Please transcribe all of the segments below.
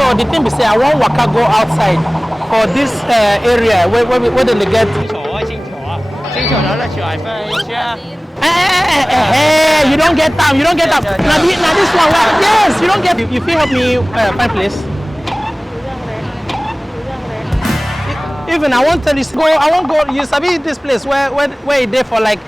So the thing we say, I want waka go outside for this uh, area where, where, where they get. Hey, hey, hey, you don't get time, you don't get time. Now, now this one, yes, you don't get. You, you feel help me uh, find place. Even I won't tell you. Go, I won't go. You sabi this place where where where there for like.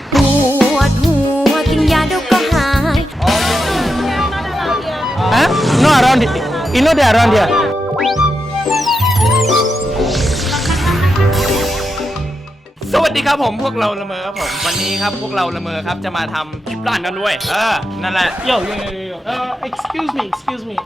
Huh? no around it. You know they're around here. สวัสดีครับผมพวกเราละเมอครับผมวันนี้ครับพวกเราละเมอครับจะมาทำคลิปร้านกันด้วยเออนั่นแหละ Yo, yo, yo, yo, yo. Uh, excuse me, excuse me.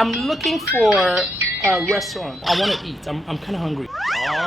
I'm looking for a restaurant. I want to eat. I'm, I'm kind of hungry. อ๋อ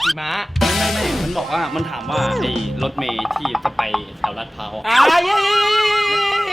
ขี่ม้าไม่ไม่ไม่มันบอกว่ามันถามว่าไอ้รถเมย์ที่จะไปแถวลาดพร้าวอะ Ah, yeah, yeah, yeah,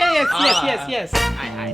yeah, yeah, yes, yes, yes, yes. ไอ้ไอ้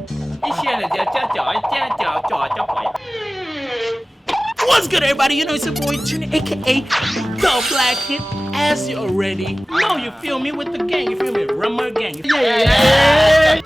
What's good, everybody? You know it's your boy Junior, aka The Black Hit, as you already know. You feel me with the gang? You feel me? Rummer gang. Yeah, yeah, yeah.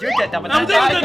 I'm doing I'm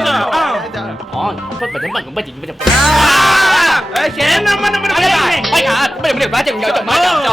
Oh. On. Put my number, number, number, number. Ah! Okay, number, number, number. Hey, God. Number, number, number. Just, just, just, just.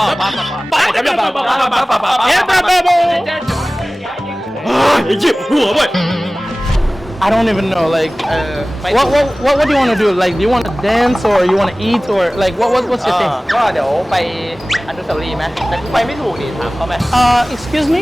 Number, number, number, number. Yeah, baby. Ah, it's you. Who are we? I don't even know. Like, uh, what, what, what, what do you want to do? Like, do you want to dance or you want to eat or like, what, what what's your thing? ก็เดี๋ยวไปอนุสาวรีย์ไหมแต่กูไปไม่ถูกนี่ถามเขาไหม Uh, excuse me.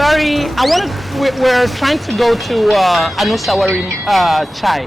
Sorry, I want to. We're, we're trying to go to uh, Anusawari uh, Chai.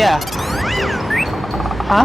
Yeah. Huh?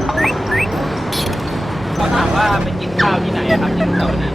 เขาถามว่าไปกินข้าวที่ไหนอะครับที่อนุสาวรีย์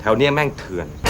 แถวเนี้ยแม่งเถื่อน อ๋อ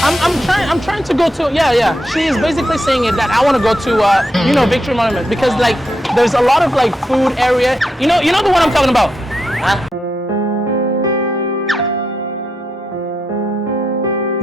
I'm, I'm trying. I'm trying to go to. Yeah, yeah. She is basically saying it that I want to go to, uh, you know, Victory Monument because like there's a lot of like food area. You know, you know the one I'm talking about.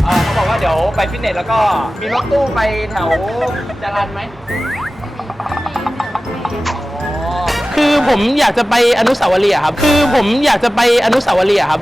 เออเขาบอกว่าเดี๋ยวไปฟิตเนสแล้วก็มีรถตู้ไปแถวจรันไหมอ๋อคือผมอยากจะไปอนุสาวรีย์อะครับ คือผมอยากจะไปอนุสาวรีย์อะครับ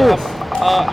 Oof. Uh,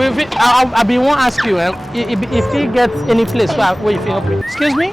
if it, I'll, I'll be one ask you uh, if, if he gets any place where, where you feel okay. Excuse me?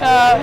Uh,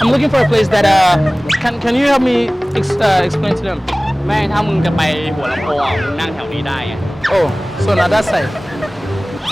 I'm looking for a place that uh, can can you help me ex, uh, explain to them? แม่งถ้ามึงจะไปหัวลำโพงอ่ะมึงนั่งแถวนี้ได้ไง Oh, so now that side.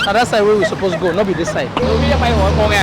Now that side where we supposed to go, not be this side. พี่จะไปหัวลำโพงไง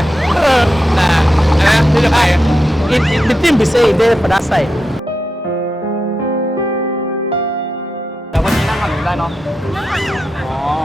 Uh, นะนะพี่จะไป it, it, the thing be say it there for that side.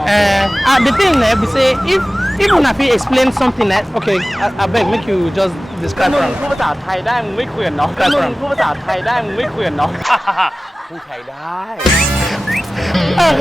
Uh, uh, the thing there be say if even if he explain something that okay, I, I beg make you just describe มึง for พูดภาษาไทยได้มึงไม่เขื่อนเนาะ ครับ มึงพูดภาษาไทยได้มึงไม่เขื่อนเนาะ ผู้ใช้ได้ uh,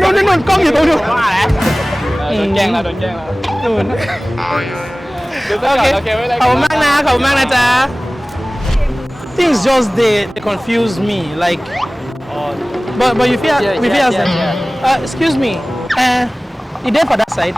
no no no กล้องอยู่ตรงนู้น ว่าแล้วโดนแกล้งแล้วโดนแกล้งแล้ว นู่น เดี๋ยวก่อน โอเค โอเคไม่เป็นไร ขอบคุณมากนะขอบคุณมากนะจ๊ะ things just they, they confuse me like but but you feel Yeah, we yeah, feel yeah, uh, excuse me uh, you there for that side?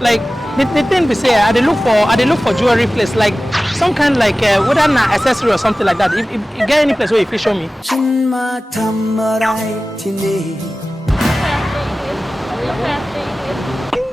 Like the, the thing we say, I they look for I they look for jewelry place like some kind like uh, whether an accessory or something like that. If, if you get any place where you can show me.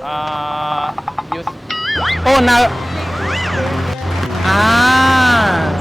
Uh. Oh now. Ah.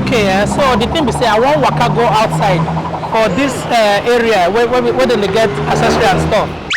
Okay. Uh, so the thing we say, I want waka go outside for this uh, area where where, where they get accessory and stuff.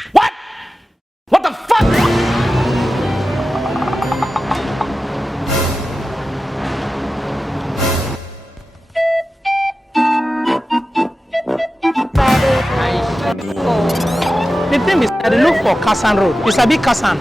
Kasan Road. You sabi Kasan?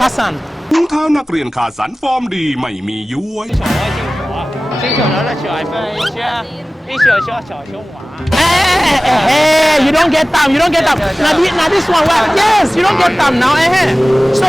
Kasan. ถ้านักเรียนขาสันฟอร์มดีไม่มีย้วย 球啊，星球啊，星球然后再去 iPhone 一下，一球球小熊娃。 Hey, hey, hey, hey, you don't get time. You don't get time. Now, the, now this one, where? Yes, you don't get time now. Eh, eh. So,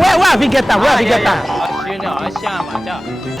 where, where have you get time? Where have you get time? 好，寻找一下嘛，叫。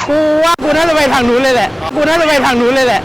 กูว่ากูน่าจะไปทางนู้นเลยแหละ กูน่าจะไปทางนู้นเลยแหละ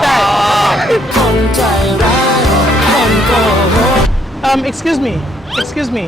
ใช่ คนใจร้ายคนโกหก ก Um, excuse me, excuse me.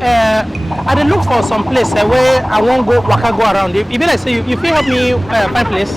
Uh, I dey look for some place uh, where I wan go waka go around. If, be like say you, you help me uh, find place.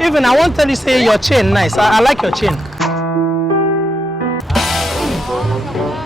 Even I want tell you say your chain nice. I, I like your chain.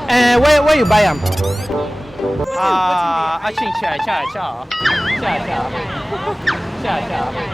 Uh, where where you buy them? Ah, uh, Achin Chia Chia Chia Chia Chia Chia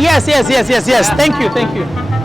yes, yes, yes, yes, yes. Thank you, thank you.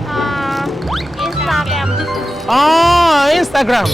Instagram. Oh, Instagram.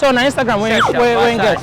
So on Instagram, where you, where, where you get?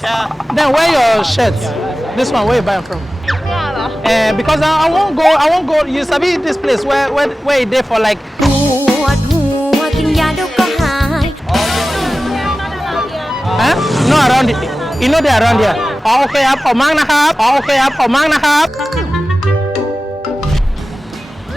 Then where your shirts? This one, where you buy from? Uh, because I, I won't go, I won't go, you sabi this place where, where, where you there for like... Huh? No, around it. You know they are around here. Oh, okay, up oh, for man half. Oh, okay, up oh, for man half.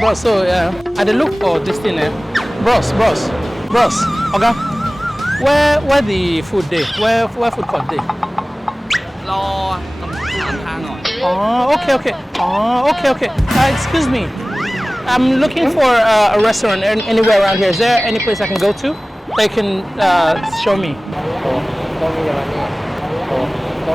But so, yeah, I look for this thing, eh? Bros, bros, bros. Okay. Where where the food day? Where where food court day? รอตรงทางหน่อย Oh, okay, okay. Oh, okay, okay. Uh, excuse me. I'm looking for uh, a restaurant an- anywhere around here. Is there any place I can go to? They can uh, show me.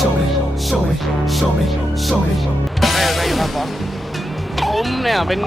Show me Show me Show me Show me ผมเนี่ยเป็น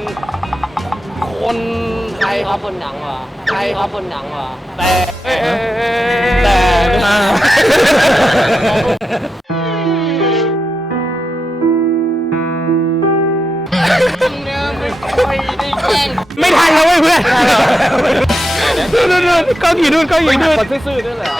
คนไทยครับคนหนังว่ะไทยครับคนหนังว่ะแต่แต่ไม่ทันแล้วเว้ยเพื่อนนู่นนู่นนู่นกล้องอยู่นู่นกล้องอยู่นู่นคนซื่อๆด้วยแหละ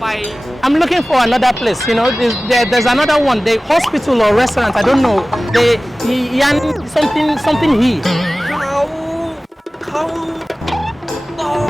ถ้าถ้าไป I'm looking for another place. You know, there's, there, there's another one. The hospital or restaurant. I don't know. They yan something something he. เขาเขาต้อง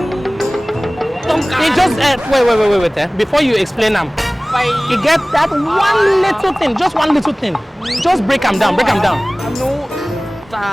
ต้องการ It just uh, wait wait wait wait wait. Eh? Before you explain them, ไป you get that one little thing, just one little thing. Just break them down. Break them down. อนุตา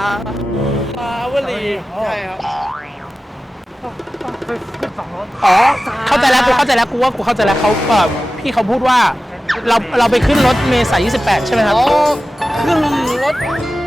ตาวลีใช่ครับ อ๋อเข้าใจแล้วกูเข้าใจแล้วกูว่ากูเข้าใจแล้วเขาเอ่อพี่เขาพูดว่าเราเราไปขึ้นรถเมษาย28 ใช่ไหมครับอ๋อขึ้นรถ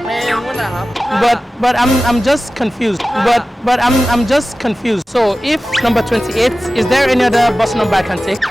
เมล์นั่นนะครับ But but I'm I'm just confused. But but I'm I'm just confused. So if number 28, is there any other bus number I can take?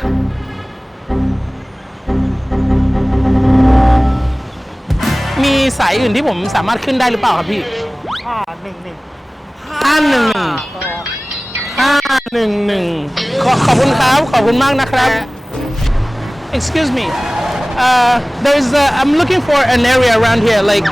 มี สายอื่นที่ผมสามารถขึ้นได้หรือเปล่าครับพี่ห้าหนึ่งหนึ่งห้าหนึ่งหนึ่ง ห้าหนึ่งหนึ่งขอขอบคุณครับ ขอบคุณมากนะครับ Excuse me. Uh, there's a, I'm looking for an area around here like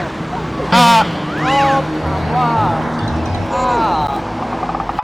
uh,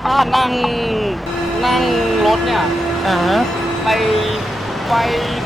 ถ้านั่งนั่งรถเนี่ย uh-huh. ไปไป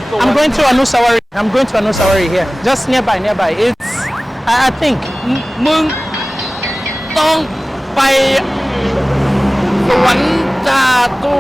สวน I'm going to Anusawari. I'm going to Anusawari here. Just nearby, nearby. It's, I, I think. มึงต้องไป สวนจาตุ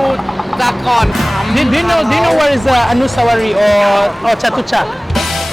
จักรก่อนถาม Do, do you know? Do you know where is uh, Anusawari or or Chatuchak?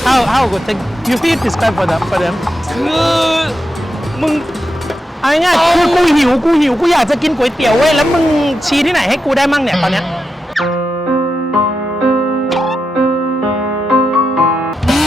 How how good? Take, you feel describe for them for them. คือมึง เอาง่ายๆคือกูหิวกูหิวกูอยากจะกินก๋วยเตี๋ยวเว้ยแล้วมึงชี้ที่ไหนให้กูได้มั่งเนี่ยตอนเนี้ย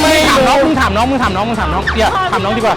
ไม่ถามน้องมึงถามน้องมึงถามน้องมึงถามน้องอย่าถามน้องดีกว่า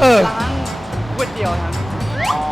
เออ ก๋วยเตี๋ยวทั้ง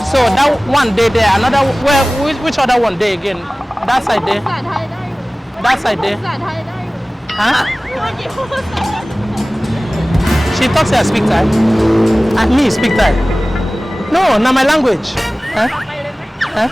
So that one day there, another, well, which other one day again? That side there. That side there. Huh? She talks I speak Thai. And me speak Thai. No, not my language. Huh? Huh?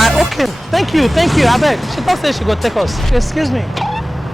I, okay, thank you, thank you, I beg. She thought she go take us. Excuse me.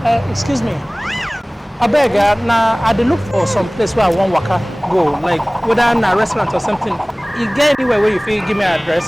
Uh, excuse me. Uh, I beg, uh, now I look for some place where I want waka go, like whether in a restaurant or something. You get anywhere where you feel give me an address?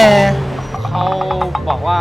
Uh, เขาบอกว่า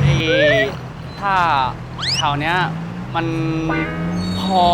ไอ้ถ้าแถวเนี้ยมันพอ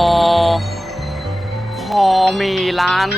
พอมีร้าน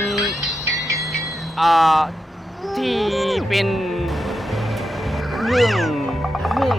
อ่าที่เป็นเครื่องเครื่อง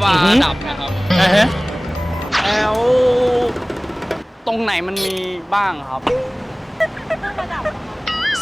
ฟ้าอือฮึดับนะครับ uh-huh. แล้วตรงไหนมันมีบ้างครับ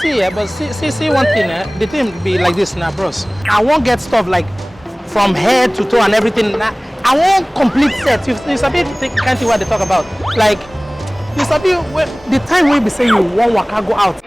See, yeah, but see, see, see one thing, eh? the thing be like this now, bros. I won't get stuff like from head to toe and everything. I want complete set. You, you sabi can't thing what they talk about. Like, you sabi the time we be say you want waka go out.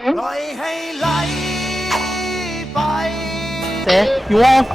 Eh, you want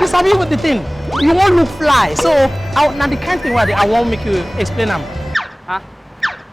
You sabi with the thing. You won't look fly. So I, now the kind thing where I won't make you explain them.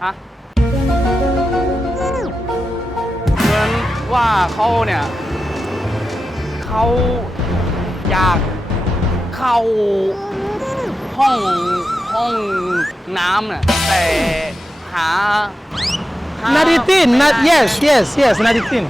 ฮะ ว่าเขาเนี่ยเขาอยากเข้าห้องห้องน้ำน่ะแต่หาหา Not the thing. Not yes, yes, yes. Not the thing.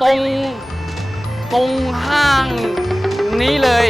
ตรงตรงห้างนี้เลย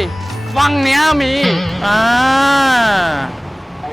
ฝั่งเนี้ยมี อ่า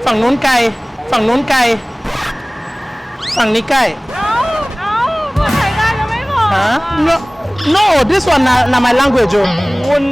ฝั่งนู้นไกล ฝั่งนู้นไกล ฝั่งนี้ใกล้เอาเอาพูดไทยได้ ก็ไม่บอก ฮะ no no this one na, na my language oh. คุณ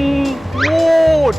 พูด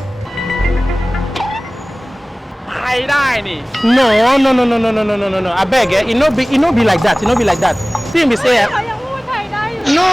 ไทยได้นี่ no no no no no no no no no no I beg eh it no be it no be like that it no be like that thing be say eh, เขายังพูดไทยได้อยู่ no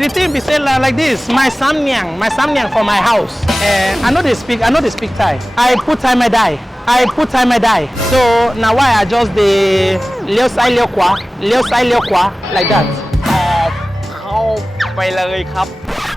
the thing be say like, like this my samnyang my samnyang for my house eh I know they speak I know they speak Thai I put Thai my die I put Thai my die so na why I just dey เลี้ยวซ้ายเลี้ยวขวาเลี้ยวซ้ายเลี้ยวขวา like that ตอบเข้า ไปเลยครับ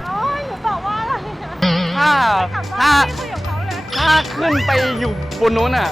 โอ้ยหนูบอกว่าอะไรอะถ้าถามถ้าว่าไม่คุยกับเขาเลยถ้าขึ้นไปอยู่บนนู้นอะ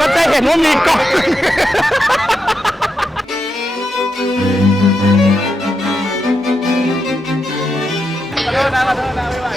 ก็จะเห็นว่ามีกล้อง ขอโทษนะขอโทษนะไม่ไหว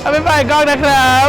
เอาไม่ไปกล้องนะครับ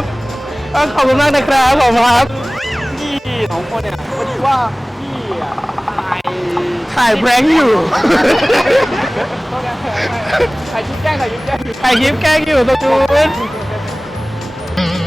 เออขอบคุณมากนะครับผมครับ พี่สองคนเนี่ยพอดีว่าพี่อะถ่ายถ่ายแพร้งอยู่ ถ่ายคลิปแกล้งถ่ายคลิปแกล้งถ่ายคลิปแกล้งอยู่ตรงนู้น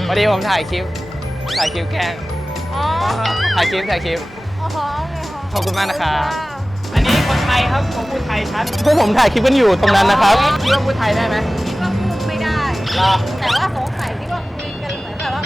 พอดีผมถ่ายคลิป ถ่ายคลิปแกล้ง อ๋อถ่ายคลิป ถ่ายคลิป อ๋อโอเคค่ะขอบคุณมากนะครับ อันนี้คนไทยครับผมพูดไทยชัดพวกผมถ่ายคลิปกันอยู่ตรงนั้นนะครับ คิดว่าพูดไทยได้ไหมคิดว่าพูดไม่ได้ รอ แต่ว่าสงสัยที่ว่าคุยกันเหมือนแบบว่า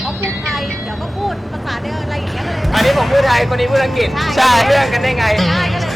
เขาพูดไทย เดี๋ยวก็พูดภาษาเดิมอะไรอย่างเงี้ยก็เลย อันนี้ผมพูดไทย คนนี้พูดอังกฤษใช่เรื่องกันได้ไงใช่ก็เลย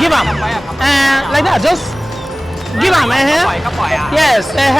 give up and like that just give up ป eh ล่อยก็ปล่อยอ่ะ yes eh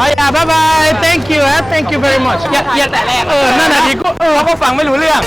oh yeah bye bye thank you eh thank you very much อย่าอย่า แต่แรก เออนั่นน่ะดิก็เออเขาก็ฟังไม่รู้เรื่อง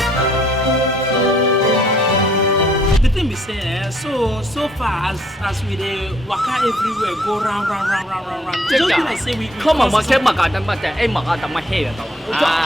thing be say, eh, so so far as as we dey waka everywhere, go round round round round round round. Just be like say we. we เขาบอกมา cross แค่หมักกันมาแต่ไอ้หมักกันแต่ไม่เฮ่กันต่ออ่า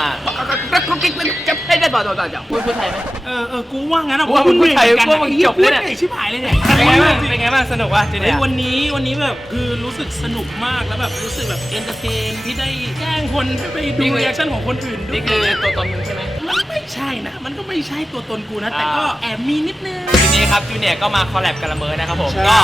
จะให้ได้ต่อต่อต่อจะพูดพูดไทยไหม เออเออกูว่างั้นอะกูว่ามึงพูดไทยเหมือนกูว่ามึงไอ้หี้จบเลยเนี่ยพูดก่งชิบหายเลยเนี่ย เป็นไงบ้างเป็นไงบ้างสนุกวะจีเฮ้เนี่ยย วันนี้วันนี้แบบคือรู้สึกสนุกมากแล้วแบบรู้สึกแบบเอนเตอร์เทนที่ได้แกล้งคนให้ไปดูรีแอคชั่นของคนอื่นด้วนี่ยคือตัวตนมึงใช่ไหมมันไม่ ใช่นะ มันก็ไม่ใช่ตัวตนกูนะ แต่ก็อ่าแอบมีนิดนึง ทีนี้ครับจูเนียร์ก็มาคอลแลบกับละเมอนะครับผม ใช่ ก็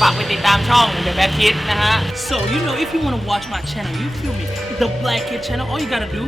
ฝากไปติดตามช่อง The Bad Kid นะฮะ So you know if you want to watch my channel you feel me the Black Kid channel all you gotta do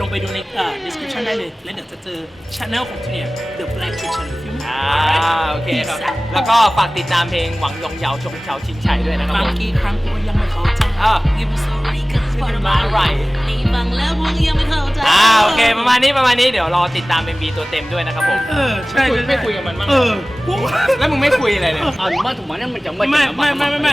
ลงไปดูในเอ่อ description ได้เลย แล้วเดี๋ยวจะเจอ channel ของจูเนียร์ the Black Kid channel feel me อ่า Alright? โอเคครับ Peace out แล้วก็ฝากติดตามเพลงหวังยองเยาวชงเชาชิงชัยด้วยนะครับบาผงมทีครั้งกูก็ยังไม่เข้าใจอ่า Give me sorry cause มาไรนี่ฟังแล้วพวกยังไม่เข้าใจอ่าโอเคประมาณนี้ประมาณนี้เดี๋ยวรอติดตาม MV ตัวเต็มด้วยนะครับผม เออใช่ไม่คุยใช่ไม่คุยกับมันบ้างเออกูแล้วมึงไม่คุยอะไรเลยอ่ามาถูกมันเนี่ยมันจะไม่ไม่ไม่ไม่ไม่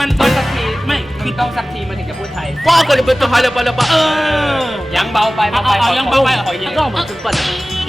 มันต้องสักทีไม่คือต้องสักทีมันถึงจะพูดไทยป้าก็เลยเป็นตัวไทยเลยไปเลยไปเออยังเบาไปเบาไปเอายังเบาไปหอขอยิงก็เหมือนจุดปัด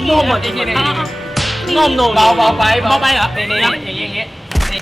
โน้มอีกทีหนึงโน้มโน้มเบาเบาไปเบาไปเหรอนี่นี่ยังอย่างงี้อย่างงี้ นี่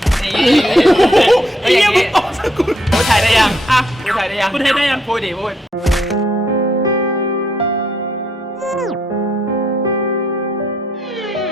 ไอ้นี่เหี้อยย่างมึงี้งออกสกุลพูดไทยได้ยังอะพูดไทยได้ยังพูดไทยได้ยังพูดดิพูด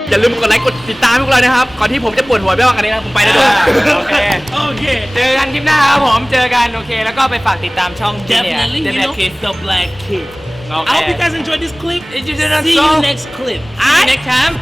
อย่าลืมกดไลค์กดติดตามพวกเรานะครับ ก่อนที่ผมจะปวดหัวไปว่ากันนี้นะผมไปแล้วด้วยโอเค โอเค เจอกันคลิปหน้าครับผม เจอกันโอเค แล้วก็ไปฝากติดตามช่อง Junior definitely The you Bad know Kid the Black Kid โอเค I hope you guys enjoyed this clip If you didn't see so- you next clip See you next time